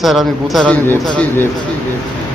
सारानी भूत सारानी देव श्री देव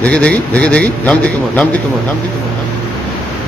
देखिए देखिए देखिए देखिए नाम की तुम्हारा नाम की तुम्हारा नाम की तुम्हारा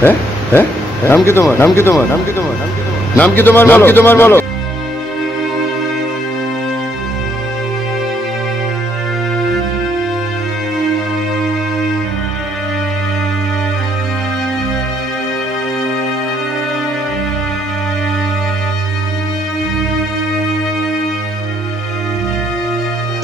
है है नाम की तुम्हारा नाम की तुम्हारा नाम की तुम्हारा नाम की तुम्हारा नाम की तुम्हारा बोलो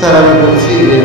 sarebbe possibile?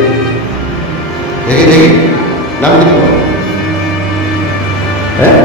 Vedete che? L'ambito. Eh?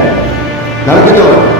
L'ambito.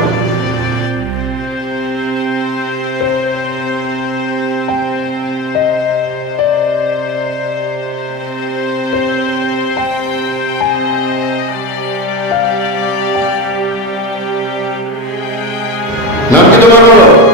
L'ambito Manolo.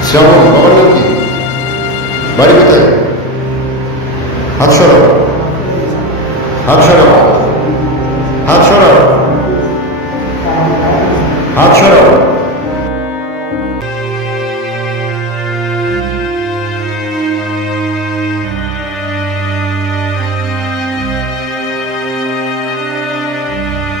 Siamo un po' Vale,